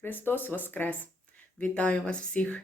Христос Воскрес! Вітаю вас всіх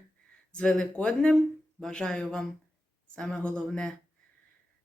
з Великоднем. Бажаю вам саме головне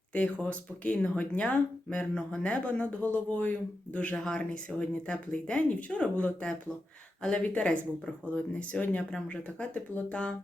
тихого, спокійного дня, мирного неба над головою. Дуже гарний сьогодні теплий день. І вчора було тепло, але вітерець був прохолодний. Сьогодні прям вже така теплота.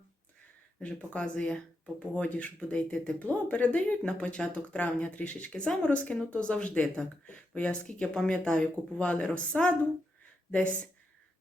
Вже показує по погоді, що буде йти тепло. Передають на початок травня трішечки заморозки, ну то завжди так. Бо я скільки пам'ятаю, купували розсаду десь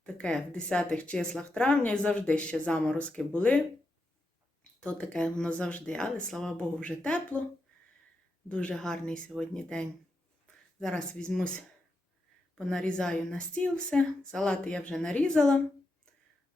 таке в 10 числах травня і завжди ще заморозки були. То таке воно завжди. Але слава Богу, вже тепло. Дуже гарний сьогодні день. Зараз візьмусь, понарізаю на стіл все. Салати я вже нарізала.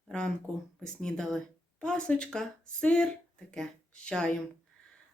Ранку поснідали пасочка, сир, таке з чаєм.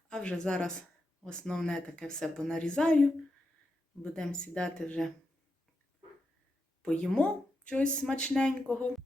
А вже зараз основне таке все понарізаю. Будемо сідати вже поїмо чогось смачненького.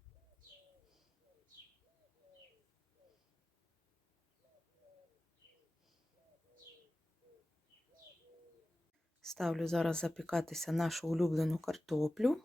Ставлю зараз запікатися нашу улюблену картоплю.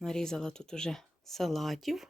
Нарізала тут уже салатів.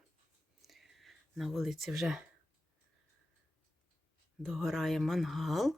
На вулиці вже догорає мангал.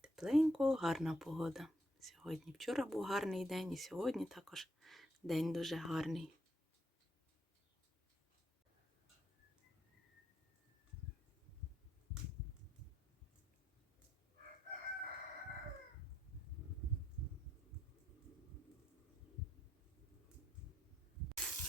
Тепленько, гарна погода. Сьогодні вчора був гарний день, і сьогодні також день дуже гарний.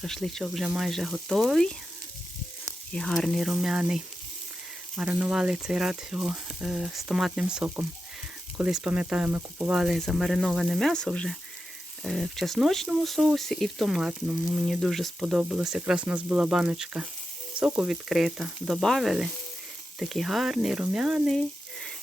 Шашличок вже майже готовий і гарний рум'яний. Маринували цей рад його е, з томатним соком. Колись, пам'ятаю, ми купували замариноване м'ясо вже в чесночному соусі і в томатному. Мені дуже сподобалось. Якраз у нас була баночка соку відкрита. Добавили. Такий гарний, рум'яний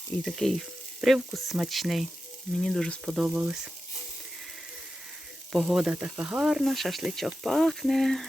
і такий привкус смачний. Мені дуже сподобалось. Погода така гарна, шашличок пахне.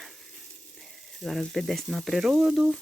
Зараз би десь на природу,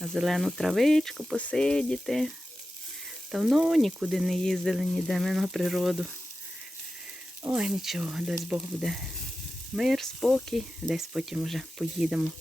на зелену травичку посидіти. Давно нікуди не їздили, ніде ми на природу. Ой, нічого, дасть Бог буде мир, спокій, десь потім вже поїдемо.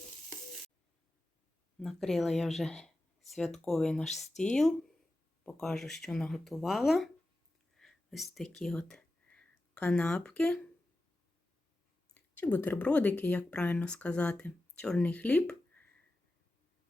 Накрила я вже святковий наш стіл. Покажу, що наготувала. Ось такі от канапки. Чи бутербродики, як правильно сказати. Чорний хліб,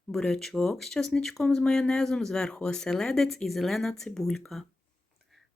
бурячок з часничком з майонезом, зверху оселедець і зелена цибулька.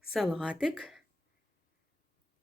Салатик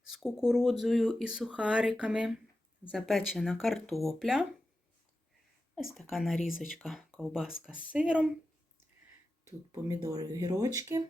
з кукурудзою і сухариками, запечена картопля. Ось така нарізочка ковбаска з сиром. Тут помідори огірочки,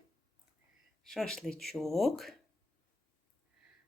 шашличок,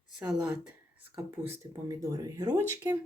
салат з капусти, помідори огірочки.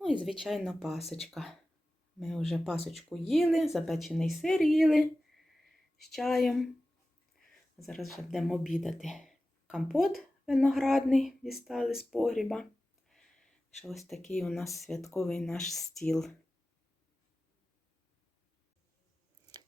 Ну і, звичайно, пасочка. Ми вже пасочку їли, запечений сир їли з чаєм. Зараз вже будемо обідати. Компот виноградний дістали з погріба. Що ось такий у нас святковий наш стіл.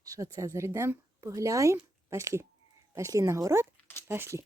Що це зайдемо? Погуляємо? Пошли. Пошли на город? Пошли.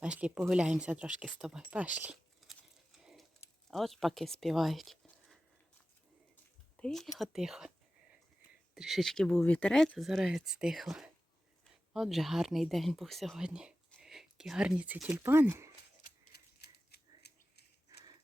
Пошли, погуляємося трошки з тобою. Пошли. От паки співають. Тихо, тихо. Трішечки був вітерець, зараз стихло. Отже, гарний день був сьогодні. Які гарні ці тюльпани.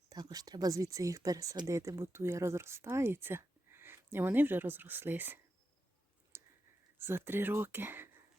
Також треба звідси їх пересадити, бо туя розростається. І вони вже розрослись. За три роки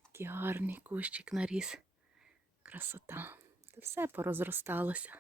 такий гарний кущик наріс. Красота. Та все порозросталося.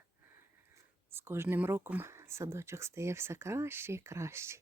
З кожним роком садочок стає все краще і краще.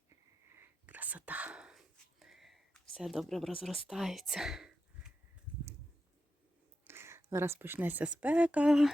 Красота. Все добре розростається. Зараз почнеться спека,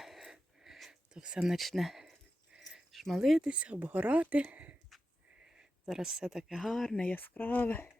то все почне шмалитися, обгорати. Зараз все таке гарне, яскраве.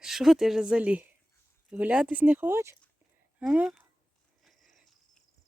Що ти вже залі? Гулятись не хочеш? Ага.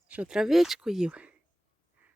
Що, травичку їв?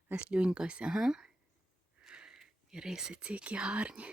А слюнькався, ага? І рисиці які гарні,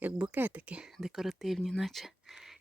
як букетики декоративні, наче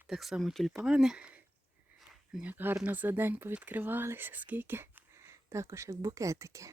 так само тюльпани. Як гарно за день повідкривалися, скільки. Також як букетики.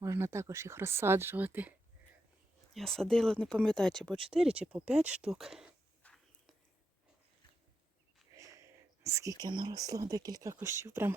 Можна також їх розсаджувати. Я садила, не пам'ятаю, чи по 4, чи по 5 штук. Скільки наросло, декілька кущів, прям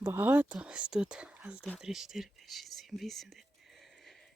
багато. Ось тут раз, два, три, чотири, п'ять, шість, сім, вісім, дев'ять.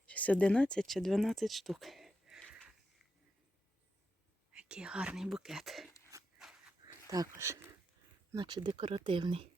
Щось 11 чи 12 штук. Який гарний букет. Також, наче декоративний.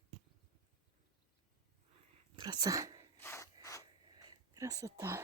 Краса. Красота.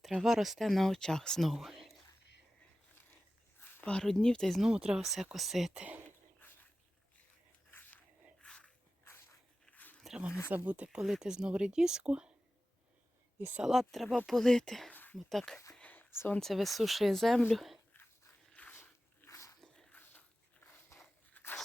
Трава росте на очах знову. Пару днів та й знову треба все косити. Треба не забути полити знову редіску. І салат треба полити, бо так сонце висушує землю.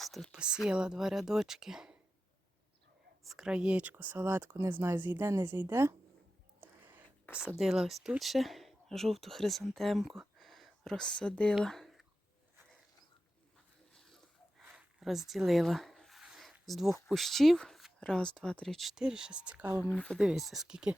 Ось Тут посіяла два рядочки з краєчку, салатку, не знаю, зійде, не зійде. Посадила ось тут ще жовту хризантемку, розсадила, розділила з двох кущів. Раз, два, три, чотири. Щас цікаво мені подивитися, скільки,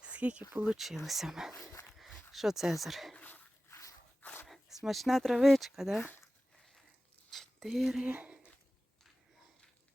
скільки вийшло. Що Цезар? Смачна травичка, да? Чотири,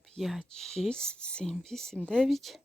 п'ять, шість, сім, вісім, дев'ять,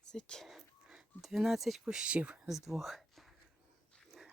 десять, дванадцять кущів з двох.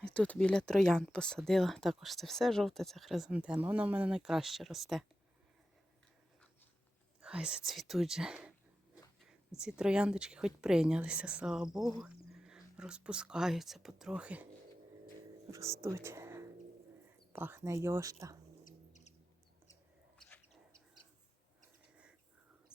І тут біля троянд посадила. Також це все жовте, це хризантема. Воно в мене найкраще росте. Хай зацвітуть же. Ці трояндочки хоч прийнялися, слава Богу. Розпускаються потрохи. Ростуть. Пахне йошта.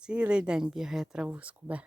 Цілий день бігає траву скубе.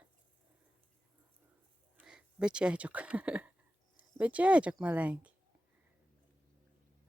Бичечок. Бичечок маленький.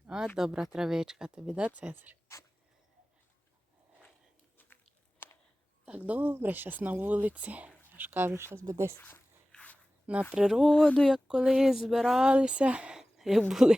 А добра травичка тобі, да, Цезар? Так добре, зараз на вулиці. Я ж кажу, зараз би десь на природу, як колись збиралися, як були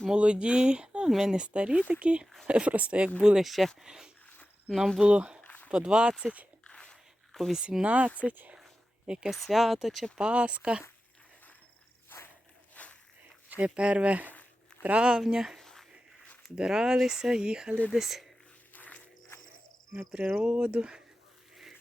молоді. Ну, ми не старі такі, просто як були ще, нам було по 20, по 18, яке свято чи Пасха. Ще 1 травня. Збиралися, їхали десь на природу.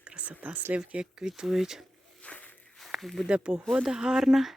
Красота, сливки як квітують. Буде погода гарна.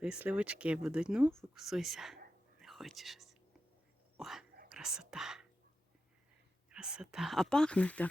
То і сливочки будуть. Ну, фокусуйся. Не хочеш щось. О, красота. Красота. А пахне так.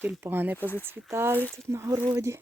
Тюльпани позацвітали тут на городі.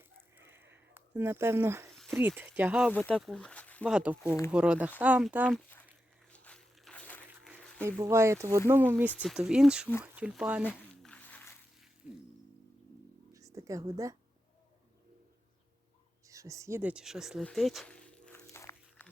Напевно, тріт тягав, бо так багато в кого в городах. Там, там. І буває то в одному місці, то в іншому тюльпани. Щось таке гуде. Чи щось їде, чи щось летить.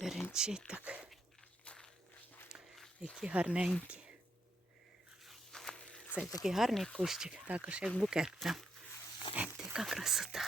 Деренчить так. Які гарненькі. Це такий гарний кущик, також як букет прям. Гляньте, яка красота.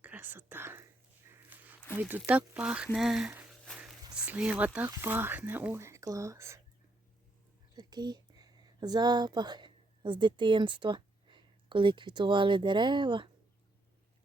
Красота. Ой, тут так пахне. Слива так пахне. Ой, клас. Такий запах з дитинства, коли квітували дерева.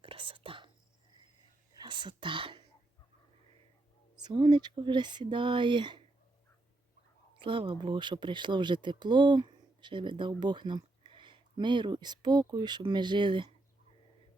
Красота. Красота. Сонечко вже сідає. Слава Богу, що прийшло вже тепло. Ще би дав Бог нам миру і спокою, щоб ми жили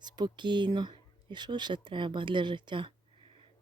спокійно. І що ще треба для життя?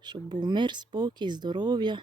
Щоб був мир, спокій, здоров'я.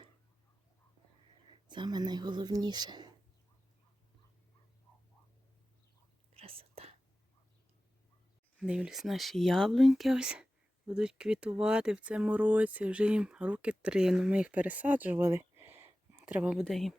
Саме найголовніше. Красота. Дивлюсь, наші яблуньки ось будуть квітувати в цьому році. Вже їм роки три. Ну, ми їх пересаджували. Треба буде їм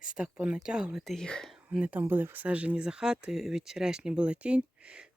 ось так понатягувати їх. Вони там були посаджені за хатою, і від черешні була тінь,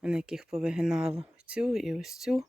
вони яких повигинало цю і ось цю.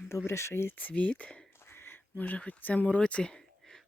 Добре, що є цвіт. Може, хоч в цьому році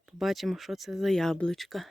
побачимо, що це за яблучка.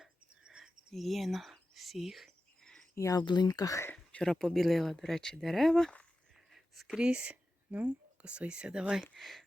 Є на всіх яблуньках. Вчора побілила, до речі, дерева скрізь. Ну, косуйся, давай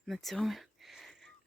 на цьому.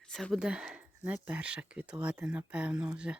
Це буде найперша квітувати, напевно, вже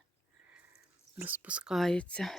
розпускаються.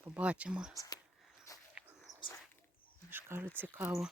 Побачимо. Я ж кажу, цікаво.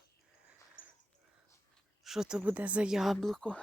Що то буде за яблуко?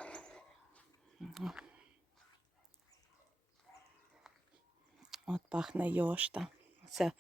От пахне йошта. Це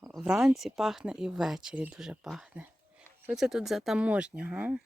вранці пахне і ввечері дуже пахне. Що це тут за таможня, га?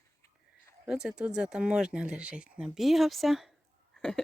Що це тут за таможня лежить? Набігався?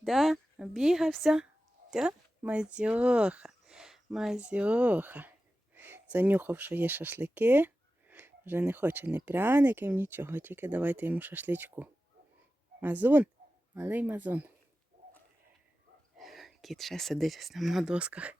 Да, набігався? Да? Мазьоха, мазьоха. Занюхав, що є шашлики. Вже не хоче ні пряників, нічого, тільки давайте йому шашличку. Мазун, малий мазун. Кіт ще сидить там на досках.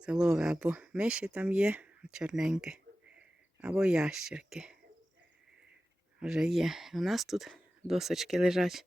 Це лове або миші там є, чорненьке, або ящерки. Вже є. У нас тут досочки лежать.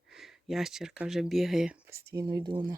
Ящерка вже бігає, постійно йду на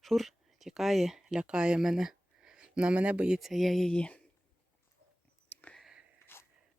шур, тікає, лякає мене. На мене боїться я її.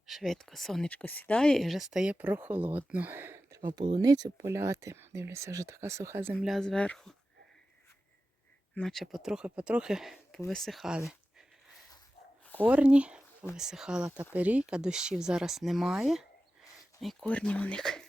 Швидко сонечко сідає і вже стає прохолодно. Треба полуницю поляти. Дивлюся, вже така суха земля зверху. Наче потрохи-потрохи повисихали корні, повисихала та перійка, дощів зараз немає. І корні у них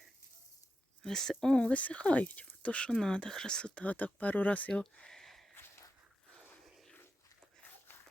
виси... О, висихають. То, що треба, красота. Так пару раз його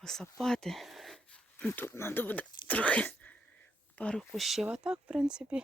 посапати. Ну, Тут треба буде трохи пару кущів, а так, в принципі,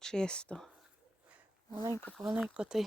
чисто. Маленько, маленько та й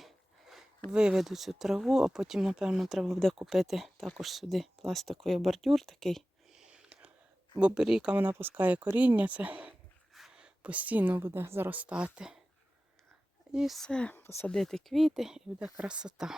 виведу цю траву, а потім, напевно, треба буде купити також сюди пластиковий бордюр такий. Бо перійка вона пускає коріння, це постійно буде заростати. І все, посадити квіти і буде красота.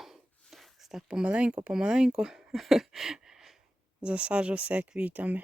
Ось так помаленьку, помаленьку засаджу все квітами.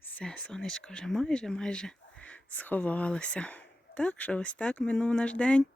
Все, сонечко вже майже майже сховалося. Так що ось так минув наш день.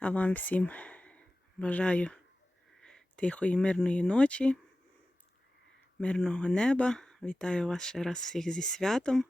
А вам всім бажаю тихої, мирної ночі, мирного неба. Вітаю вас ще раз всіх зі святом.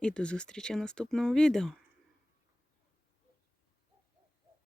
І до зустрічі в наступному відео.